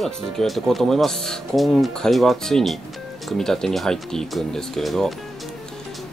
では続きをやっていこうと思います。今回はついに組み立てに入っていくんですけれど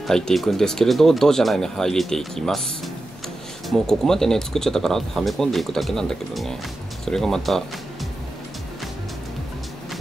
入っていくんですけれどどうじゃないね入れていきます。もうここまでね作っちゃったからはめ込んでいくだけなんだけどね。それがまた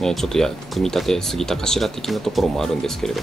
ねちょっとや組み立てすぎたかしら的なところもあるんですけれど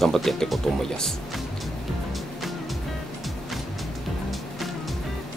頑張ってやっていこうと思います。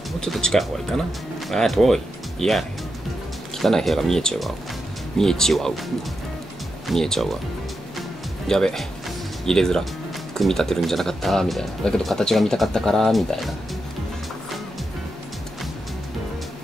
もうちょっと近い方がいいかな。ああ遠い。いや。汚い部屋が見えちゃうわ。見えちゃう見えちゃうわ。やべ。入れづら。組み立てるんじゃなかったみたいな。だけど形が見たかったからみたいな。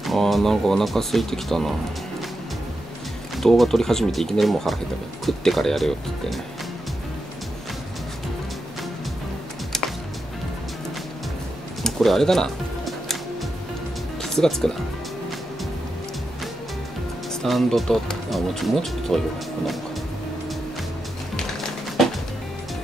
あーなんかお腹空いてきたな。動画撮り始めていきなりもう腹減ったから食ってからやれよって言ってね。これあれだな。傷がつくな。スタンドとあもうちょもうちょっと遠い方がいいこんなもんか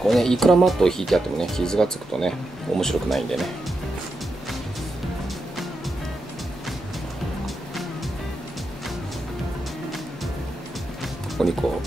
これねいくらマットを引いてあってもね傷がつくとね面白くないんでね。ここにこ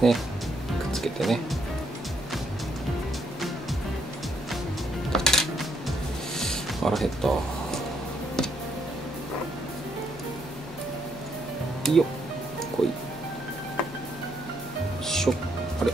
うねくっつけてね。腹減った。いい。よこいしょ。あれ。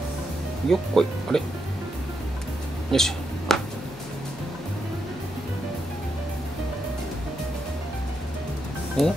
よっこい。あれ。よし。お？うん。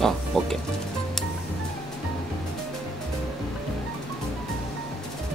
あオッケー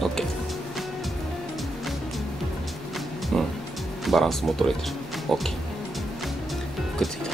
オッケーうん。バランスも取れてる。オッケーくっついた。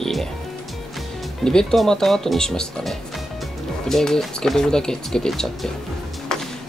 いいね。リベットはまた後にしますかね。とりあえずつけれるだけつけていっちゃって。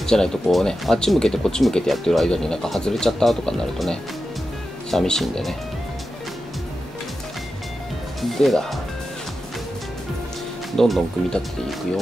じゃないとこうねあっち向けてこっち向けてやってる間になんか外れちゃったとかになるとね寂しいんでね。でだ。どんどん組み立てていくよ。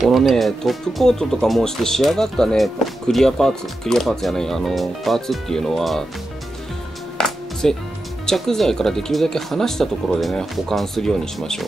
このねトップコートとかもして仕上がったね。クリアパーツクリアパーツじゃないあのパーツっていうのは着剤からできるだけ離したところでね保管するようにしましょう。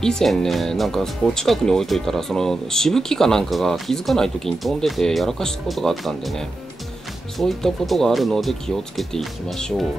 以前ねなんかこう近くに置いといたらそのしぶきかなんかが気づかない時に飛んでてやらかしたことがあったんでねそういったことがあるので気をつけていきましょう。も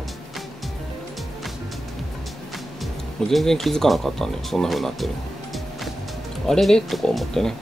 う全然気づかなかったんだよそんな風になってる。あれれ？とか思ってね。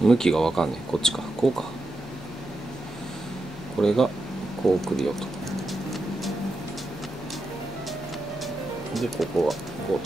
向きがわかんねえ。こっちか。こうか。これがこう来るよと。でここはこう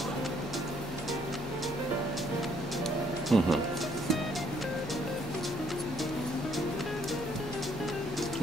と。うん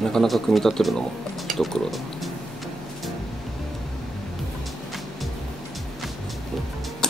うん。なかなか組み立てるのも一苦労だ。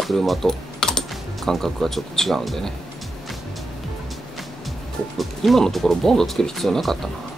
車と感覚がちょっと違うんでね。今のところボンドつける必要なかったな。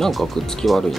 なんかくっつき悪いな。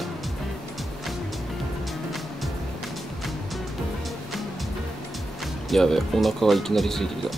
やべお腹がいきなりすいてきた。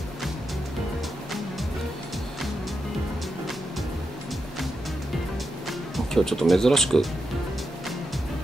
今日ちょっと珍しく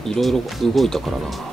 いろいろ動いたからな。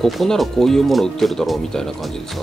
ここならこういうもの売ってるだろうみたいな感じでさ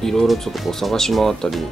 いろいろちょっとこう探し回ったり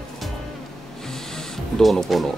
どうのこうの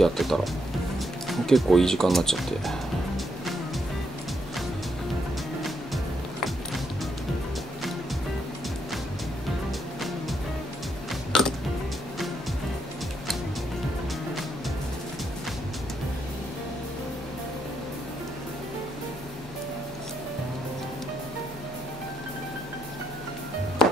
やってたら結構いい時間になっちゃって。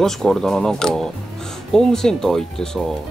珍しくあれだななんかホームセンター行ってさホ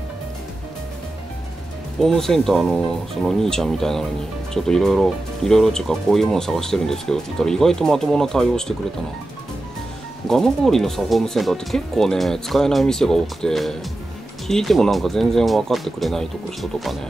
ームセンターのその兄ちゃんみたいなのにちょっといろいろいろいろっていうかこういうもの探してるんですけどって言ったら意外とまともな対応してくれたな。ガマゴーリのさホームセンターって結構ね使えない店が多くて聞いてもなんか全然分かってくれないとこ人とかね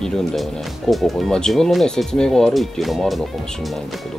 いるんだよね。こうこうこう、まあ、自分のね説明が悪いっていうのもあるのかもしれないんだけど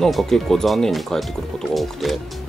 なんか結構残念に返ってくることが多くて。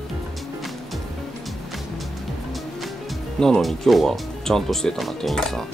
なのに今日はちゃんとしてたな店員さん。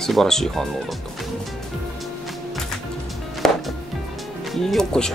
素晴らしい反応だった。よっこいしょ。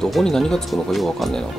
どこに何がつくのかよくわかんねえなこれ。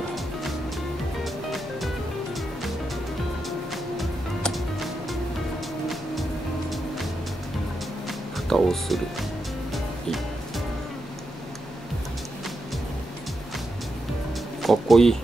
蓋をする。こいい。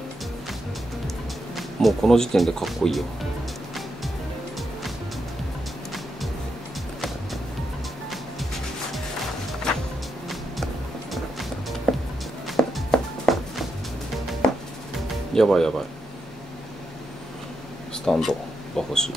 もうこの時点でかっこいいよ。やばいやばい。スタンドが欲し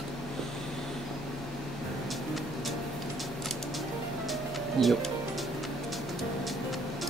いよ。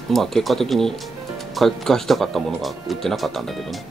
まあ結果的に買いたかったものが売ってなかったんだけどね。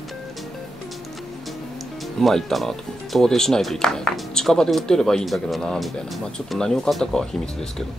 まあいったなと。遠出しないといけない。近場で売ってればいいんだけどなみたいな。まあちょっと何を買ったかは秘密ですけど。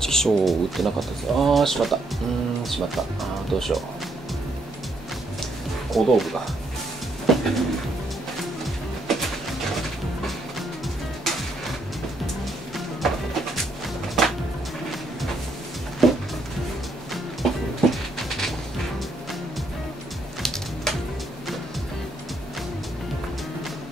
チキショー売ってなかったです。ああしまった。うーんしまった。ああどうしよう。小道具が。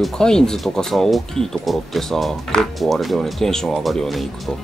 いうカインズとかさ大きいところってさ結構あれだよねテンション上がるよね行くと。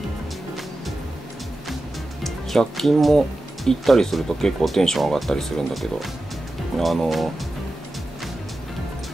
100均も行ったりすると結構テンション上がったりするんだけど。あの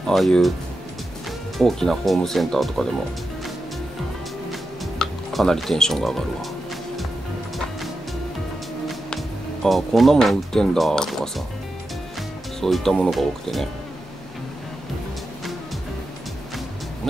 ああいう大きなホームセンターとかでもかなりテンションが上がるわ。ああこんなもん売ってんだとかさそういったものが多くてね。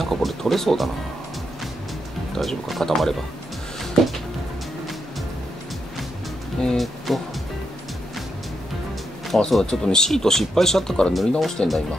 なんかこれ取れそうだな。大丈夫か？固まれば。えー、っと。あそうだ。ちょっとねシート失敗しちゃったから塗り直してんだ今。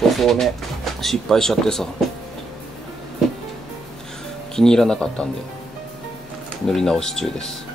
塗装ね失敗しちゃってさ。気に入らなかったんで塗り直し中です。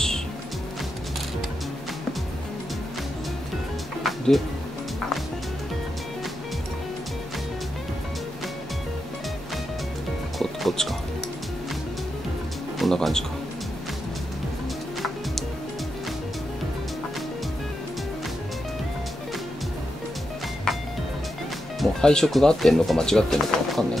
もう配色が合ってんのか間違ってんのか分かんない。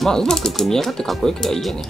まあうまく組み上がってかっこよければいいやね。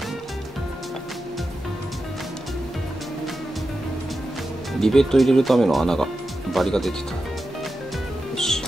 リベット入れるための穴がバリが出てた。よし。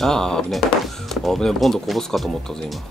ああ危ねえ。危ねえ。ボンドこぼすかと思ったぜ今。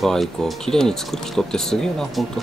バイクをきれいに作る人ってすげえなほんと。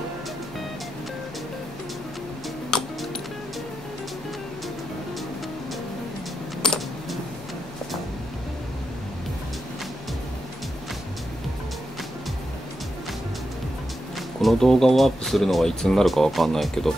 この動画をアップするのはいつになるかわかんないけど。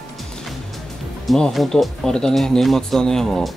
まあ本当あれだね。年末だね。も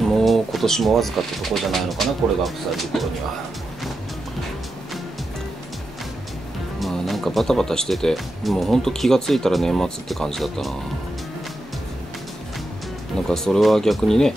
うもう今年もわずかってとこじゃないのかなこれがアップされる頃には。かバタバタしててもうほんと気がついたら年末って感じだったな。なんかそれは逆にね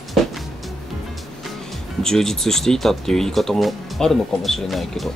充実していたっていう言い方もあるのかもしれないけど、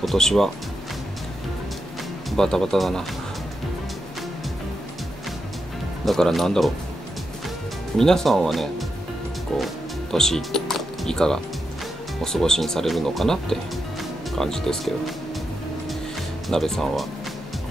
今年はバタバタだな。だからなんだろう。皆さんはねこう年いかがお過ごしにされるのかなって感じですけど。鍋さんは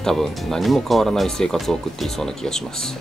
多分何も変わらない生活を送っていそうな気がします。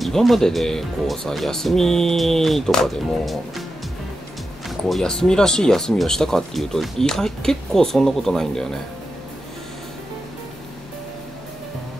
今まででこうさ休みとかでもこう休みらしい休みをしたかっていうと意外結構そんなことないんだよね。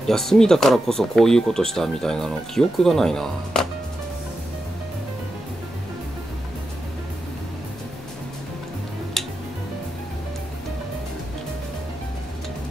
休みだからこそこういうことしたみたいなの記憶がないな。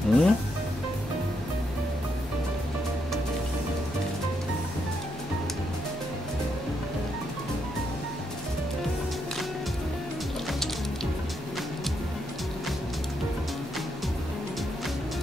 うん？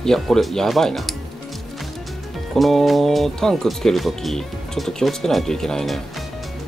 いやこれやばいな。このタンクつけるときちょっと気をつけないといけないね。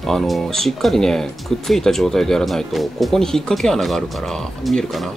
あのしっかりねくっついた状態でやらないとここに引っ掛け穴があるから見えるかな？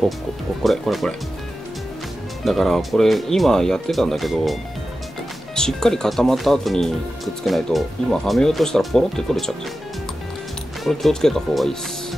こここれこれこれ。だからこれ今やってたんだけどしっかり固まった後にくっつけないと今はめようとしたらポロって取れちゃってこれ気をつけた方がいいです。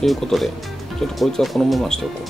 ということでちょっとこいつはこのまましておこ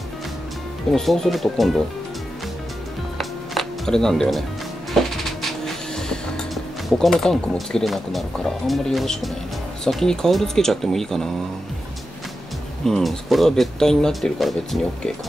う。でもそうすると今度あれなんだよね。他のタンクもつけれなくなるからあんまりよろしくないな。先にカウルつけちゃってもいいかな。うんこれは別体になってるから別に OK か。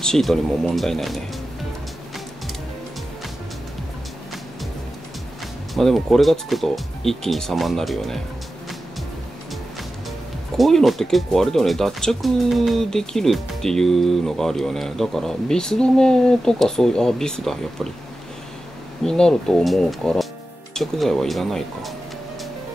シートにも問題ないね。まあでもこれがつくと一気に様になるよね。こういうのって結構あれだよね。脱着できるっていうのがあるよね。だからビス止めとかそういうあビスだやっぱり。になると思うから着剤はいらないか。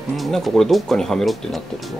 んなんかこれどっかにはめろってなってるぞ。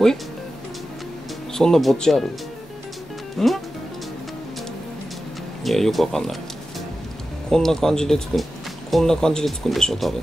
おいそんなぼっちある？ん？いやよくわかんない。こんな感じでつくこんな感じでつくんでしょ多分。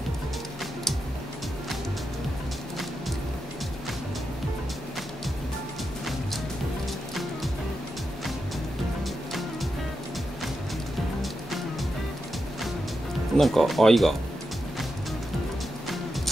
なんか愛が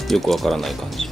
よくわからない感じ。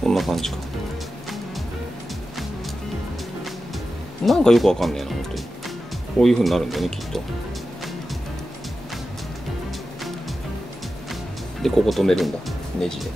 こんな感じか。なんかよくわかんねえな本当に。こういうふうになるんだよねきっと。でここ止めるんだ。ネジで。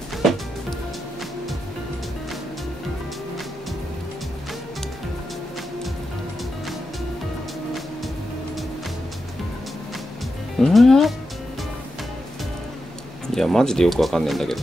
いやマジでよくわかんねえんだけど。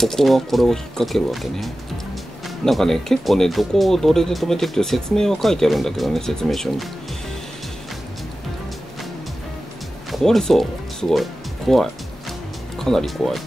ここはこれを引っ掛けるわけね。なんかね結構ねどこをどれで止めてっていう説明は書いてあるんだけどね説明書に。壊れそうすごい。怖い。かなり怖い。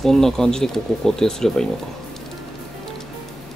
こんな感じでここ固定すればいいのか。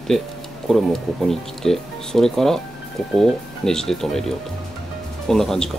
でこれもここに来てそれからここをネジで留めるよと。こんな感じか。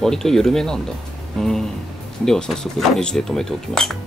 割と緩めなんだ。うん。では早速ネジで留めておきましょう。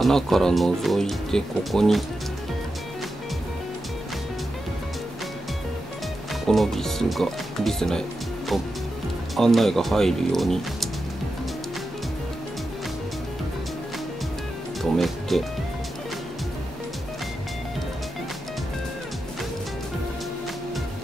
穴から覗いてここにこのビスがビスない案内が入るように止めて。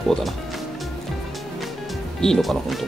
こうだな。いいのかな本当。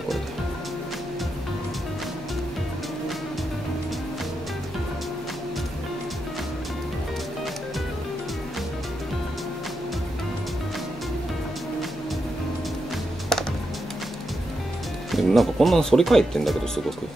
こんかこんなの反り返ってんだけどすごく。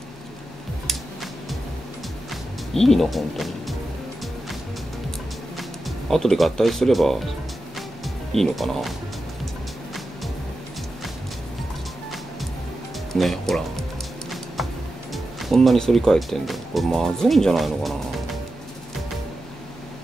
いいの本当に。後で合体すればいいのかな。ねほら。こんなに反り返ってんだよ。これまずいんじゃないのかな。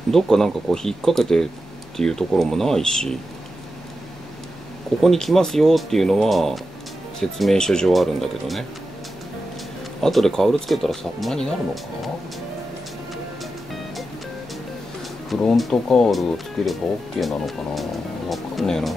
どっかなんかこう引っ掛けてっていうところもないしここに来ますよっていうのは説明書上あるんだけどね。後でカウルつけたら様になるのかフロントカウルをつければ OK なのかな？わかんねえな。フ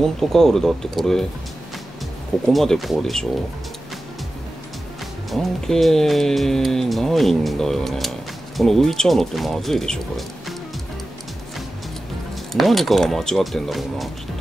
ロントカウルだってこれここまでこうでしょ？関係ないんだよね。この浮いちゃうのってまずいでしょこれ。何かが間違ってんだろうなきっと。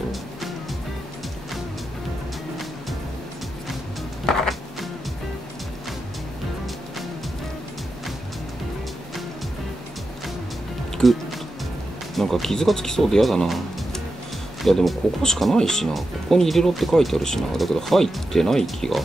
なんか傷がつきそうで嫌だな。いやでもここしかないしな。ここに入れろって書いてあるしな。だけど入ってない気が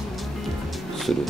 する。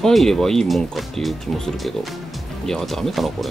入ればいいもんかっていう気もするけど。いやダメかなこれ。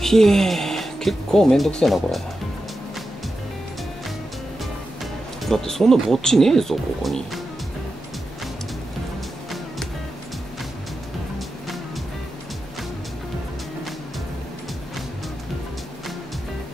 ひえ結構めんどくせえなこれ。だってそんなぼっちねえぞここに。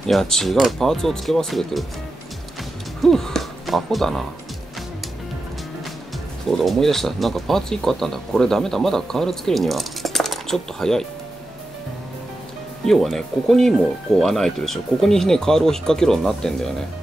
いや違うパーツを付け忘れてる。ふうアホだな。そうだ思い出した。なんかパーツ1個あったんだ。これダメだ。まだカールつけるにはちょっと早い。要はねここにもこう穴開いてるでしょ。ここにねカールを引っ掛けるようになってんだよね。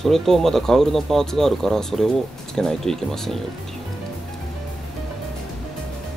それとまだカウルのパーツがあるからそれをつけないといけませんよっていう。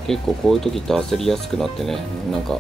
結構こういう時って焦りやすくなってねなんか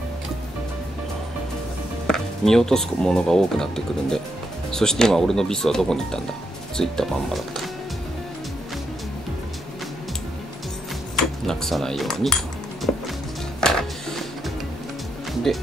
見落とすものが多くなってくるんで。そして今俺のビスはどこに行ったんだ？ついたまんまだった。なくさないようにで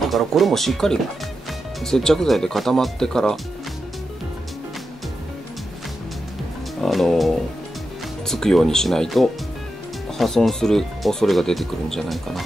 だからこれもしっかり接着剤で固まってからあのつくようにしないと破損する恐れが出てくるんじゃないかな。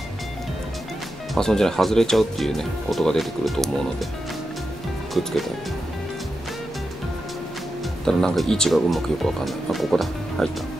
破損じゃない外れちゃうっていうねことが出てくると思うのでくっつけてあげるただなんか位置がうまくよくわかんない。あここだ。入った。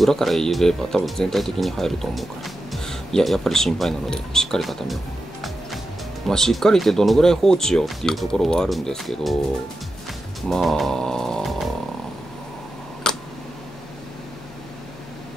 裏から入れれば多分全体的に入ると思うから。いややっぱり心配なのでしっかり固めよう。まあしっかりってどのぐらい放置よっていうところはあるんですけどまあ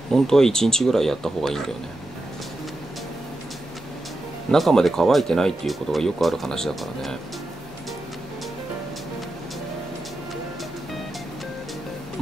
本当は1日ぐらいやった方がいいんだよね。中まで乾いてないっていうことがよくある話だからね。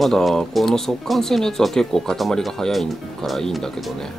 まだこの速乾性のやつは結構塊が早いからいいんだけどね。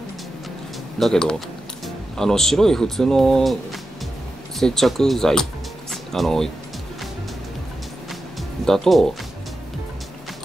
だけどあの白い普通の接着剤あのだと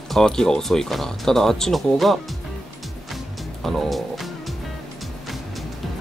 乾きが遅いからただあっちの方があの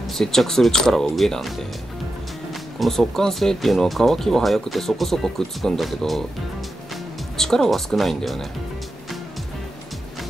接着する力は上なんでこの速乾性っていうのは乾きは早くてそこそこくっつくんだけど力は少ないんだよね。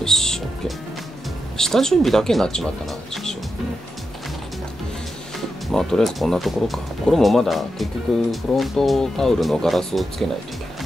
よし OK 下準備だけになっちまったな畜生、うん、まあとりあえずこんなところか。これもまだ結局フロントタオルのガラスをつけないといけない。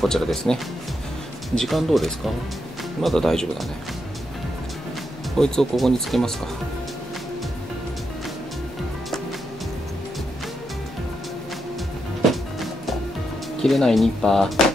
こちらですね。時間どうですか？まだ大丈夫だね。こいつをここにつけますか。切れないニッパー。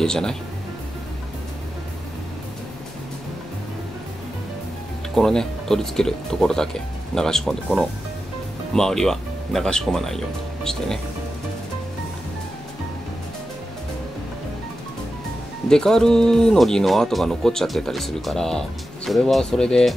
オッケーじゃない？このね取り付けるところだけ流し込んでこの周りは流し込まないようにしてね。デカールのりの跡が残っちゃってたりするからそれはそれで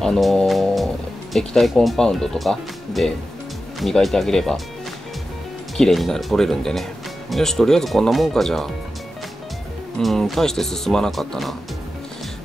あのー液体コンパウンドとかで磨いてあげれば綺麗になる取れるんでね。よしとりあえずこんなもんかじゃあ。うん大して進まなかったな。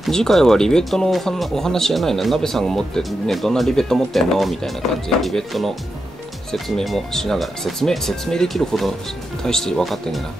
次回はリベットのお話じゃないな。鍋さんが持ってねどんなリベット持ってんの？みたいな感じでリベットの説明もしながら説明説明できるほど大して分かってねえな、ま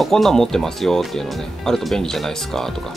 あ、こんなん持ってますよっていうのねあると便利じゃないですかとか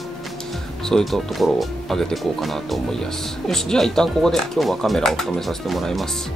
そういうとところを上げていこうかなと思います。よしじゃあ一旦ここで今日はカメラを止めさせてもらいます。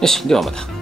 よしではまた。